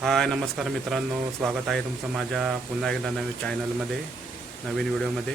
हाय नमस्कार मित्रांनो. स्वागत आहे तुमचं माझ्या पुन्हा एकदा नवीन चॅनलमध्ये नवीन व्हिडिओमध्ये.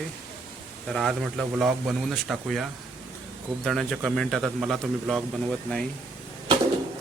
तर आज म्हटलं ब्लॉग बनवूनच टाकूया. खूप जणांचे कमेंट येतात मला तुम्ही ब्लॉग बनवत नाही.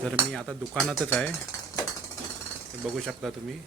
तर मी आता दुकानातच आहे. बघू शकता तुम्ही.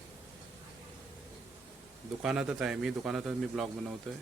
दुकानातच आहे मी. दुकानातच मी ब्लॉग बनवतो आहे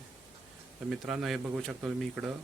तर मित्रांनो हे बघू शकता तुम्ही इकडं.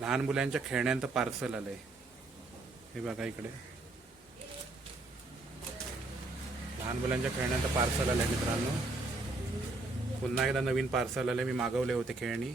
लहान मुलांच्या खेळण्यांचं पार्सल आलं आहे हे बघा इकडे. लहान मुलांच्या खेळण्यांचं पार्सल आलं आहे मित्रांनो. पुन्हा एकदा नवीन पार्सल आलं मी मागवले होते खेळणी.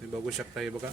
तुम्ही बघू शकता हे बघा.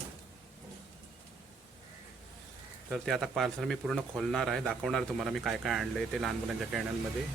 तर ते आता पार्सल मी पूर्ण खोलणार आहे. दाखवणार तुम्हाला मी काय काय आणलं आहे ते लहान मुलांच्या खेळण्यांमध्ये.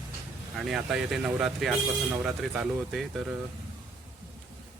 आणि आता येते नवरात्री. आजपासून नवरात्री चालू होते. तर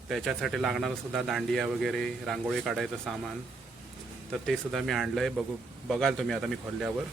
त्याच्यासाठी लागणारं सुद्धा दांडिया वगैरे रांगोळी काढायचं सामान. तर ते सुद्धा मी आणलं आहे बघू बघाल तुम्ही आता मी खोलल्यावर.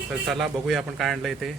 तर चला बघूया आपण काय आणलं इथे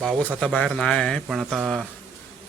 पाऊस आता बाहेर नाही आहे पण आता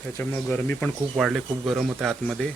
त्याच्यामुळं गरमी पण खूप वाढली खूप गरम होतं आतमध्ये.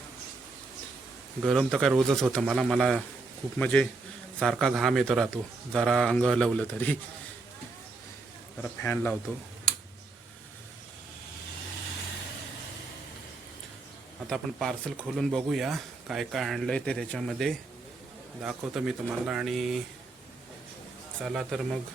गरम तर काय रोजच होतं मला मला खूप म्हणजे सारखा घाम येतो राहतो जरा अंग हलवलं तरी. जरा फॅन लावतो. आता आपण पार्सल खोलून बघूया काय काय आणलं आहे ते त्याच्यामध्ये. दाखवतो मी तुम्हाला आणि चला तर मग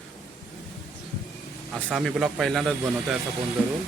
असा आम्ही ब्लॉग पहिल्यांदाच बनवतो आहे असा फोन धरून.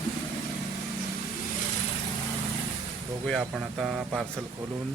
बघूया आपण आता पार्सल खोलून.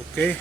ओके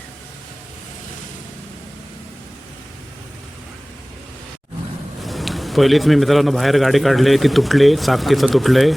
पहिलीच मी मित्रांनो बाहेर गाडी काढली ती तुटली चाक तिचं तुटलंय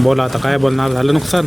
बोला आता काय बोलणार? झालं नुकसान?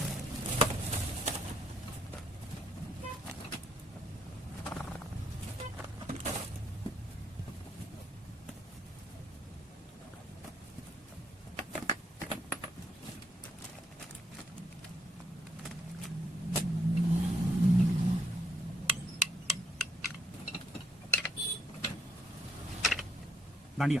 दांडिया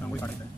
रांगोळी काढायचं आहे.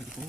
to the bone.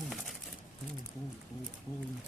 Bone, bone, bone, bone.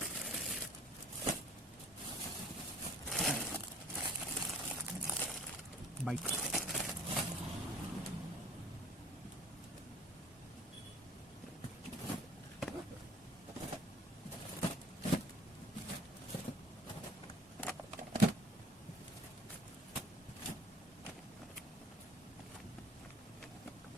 Bike.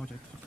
프로젝트.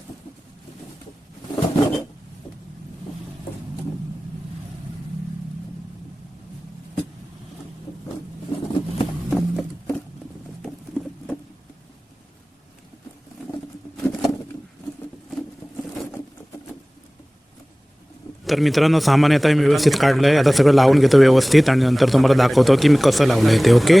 तर मित्रांनो सामान येतं मी व्यवस्थित काढलं आहे आता सगळं लावून घेतो व्यवस्थित आणि नंतर तुम्हाला दाखवतो की मी कसं लावलं आहे ते ओके?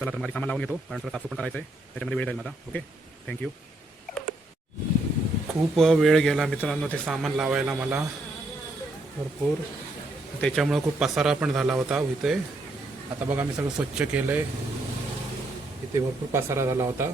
चला तर माझी सामान लावून घेतो. कारण थोडं पण करायचं आहे त्याच्यामध्ये वेळ जाईल माझा. ओके? थँक्यू खूप वेळ गेला मित्रांनो ते सामान लावायला मला. भरपूर. त्याच्यामुळं खूप पसारा पण झाला होता इथे. आता बघा मी सगळं स्वच्छ केलं आहे इथे भरपूर पसारा झाला होता.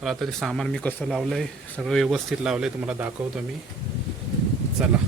तर आता ते सामान मी कसं लावलं आहे सगळं व्यवस्थित लावलं आहे तुम्हाला दाखवतो मी. चला.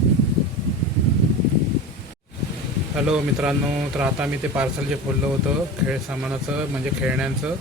हॅलो मित्रांनो तर आता मी ते पार्सल जे खोललं होतं खेळ सामानाचं म्हणजे खेळण्यांचं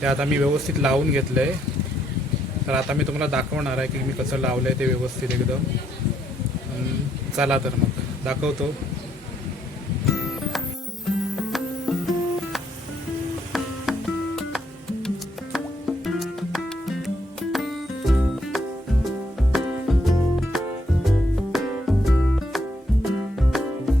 ते आता मी व्यवस्थित लावून घेतलं आहे तर आता मी तुम्हाला दाखवणार आहे की मी कसं लावलं आहे ते व्यवस्थित एकदम. चला तर मग दाखवतो.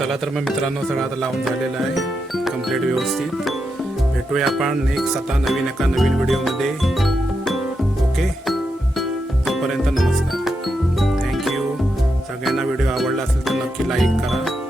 चला तर मग मित्रांनो सगळं आता लावून झालेलं आहे. कंप्लीट व्यवस्थित. भेटूया आपण नेक्स्ट आता नवीन एका नवीन व्हिडिओमध्ये. ओके तोपर्यंत नमस्कार. थँक्यू सगळ्यांना व्हिडिओ आवडला असेल तर नक्की लाईक करा.